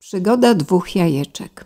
Przygoda dwóch jajeczek.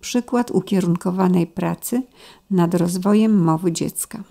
Przykład ukierunkowanej pracy nad rozwojem mowy dziecka.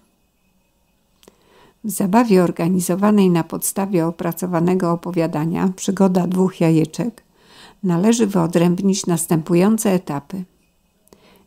W zabawie organizowanej na podstawie opracowanego opowiadania Przygoda dwóch jajeczek należy wyodrębnić następujące etapy.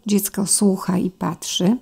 Dziecko słucha i patrzy.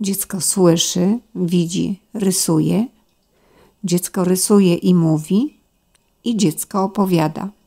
Dziecko słyszy, widzi, rysuje. Dziecko rysuje i mówi. I dziecko opowiada.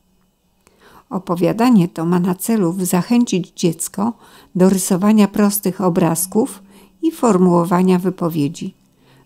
Opowiadanie to ma na celu zachęcić dziecko do rysowania prostych obrazków i formułowania wypowiedzi.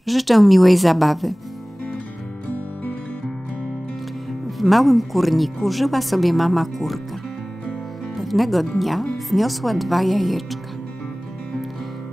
Życzę miłej zabawy. W małym kurniku żyła sobie mama kurka. Pewnego dnia zniosła dwa jajeczka.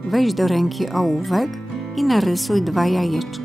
Weź do ręki ołówek i narysuj dwa jajeczka.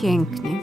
Pięknie.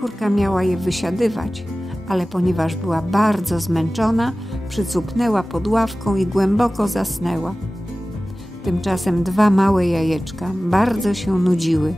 Kurka miała je wysiadywać, ale ponieważ była bardzo zmęczona, przycupnęła pod ławką i głęboko zasnęła. Tymczasem dwa małe jajeczka bardzo się nudziły.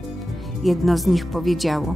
Jedno z nich powiedziało: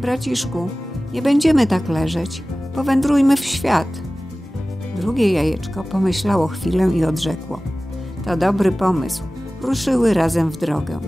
Braciszku, nie będziemy tak leżeć, powędrujmy w świat. Drugie jajeczko pomyślało chwilę i odrzekło: To dobry pomysł. Ruszyły razem w drogę.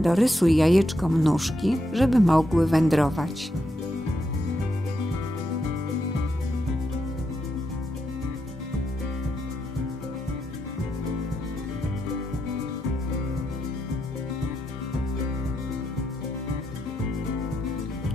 Dorysuj jajeczkom nóżki, żeby mogły wędrować.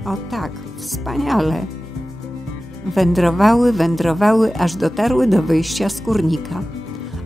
O tak, wspaniale. Wędrowały, wędrowały, aż dotarły do wyjścia z kurnika.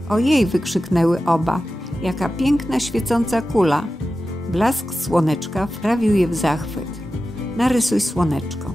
Ojej, wykrzyknęły oba. Jaka piękna świecąca kula. Blask słoneczka wprawił je w zachwyt. Narysuj słoneczko.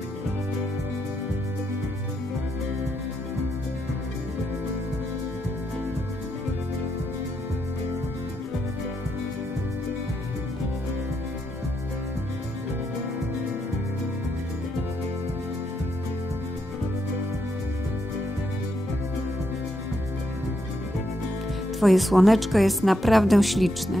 Twoje słoneczko jest naprawdę śliczne.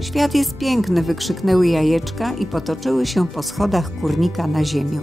Świat jest piękny, wykrzyknęły jajeczka i potoczyły się po schodach kurnika na ziemię.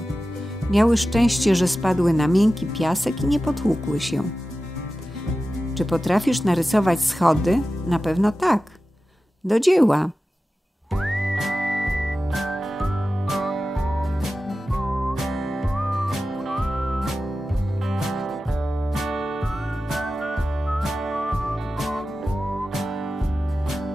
Miały szczęście, że spadły na miękki piasek i nie potłukły się. Czy potrafisz narysować schody? Na pewno tak. Do dzieła.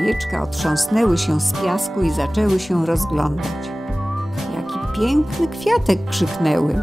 Jajeczka otrząsnęły się z piasku i zaczęły się rozglądać. Jaki piękny kwiatek! krzyknęły.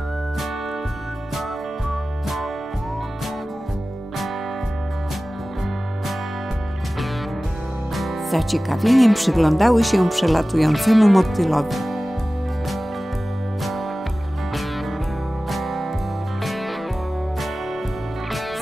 Z zaciekawieniem przyglądały się przelatującemu motylowi.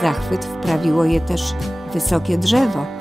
Zachwyt wprawiło je też wysokie drzewo.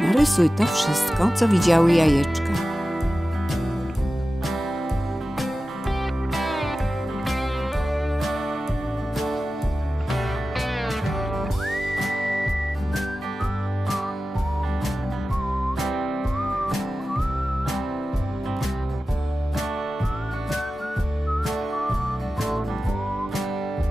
Narysuj to wszystko, co widziały jajeczka.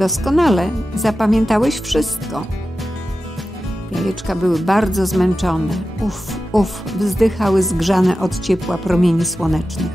Doskonale, zapamiętałeś wszystko. Jajeczka były bardzo zmęczone. Uf, uf, wzdychały zgrzane od ciepła promieni słonecznych.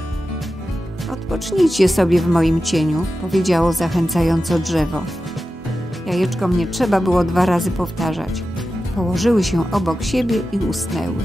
Odpocznijcie sobie w moim cieniu, powiedziało zachęcająco drzewo. Jajeczkom nie trzeba było dwa razy powtarzać. Położyły się obok siebie i usnęły.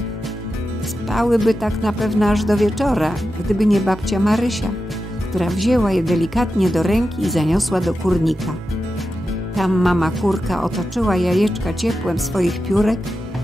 Spałyby tak na pewno aż do wieczora, gdyby nie babcia Marysia, która wzięła je delikatnie do ręki i zaniosła do kurnika. Tam mama kurka otoczyła jajeczka ciepłem swoich piórek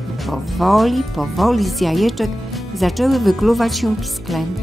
i powoli, powoli z jajeczek zaczęły wykluwać się pisklęta.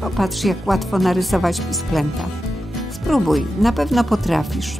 Popatrz, jak łatwo narysować pisklęta. Spróbuj, na pewno potrafisz.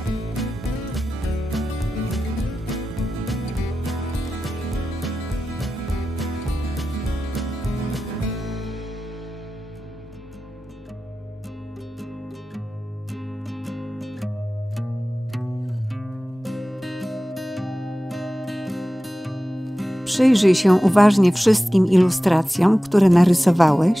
Przyjrzyj się uważnie wszystkim ilustracjom, które narysowałeś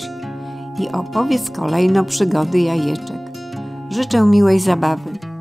i opowiedz kolejno przygody jajeczek. Życzę miłej zabawy.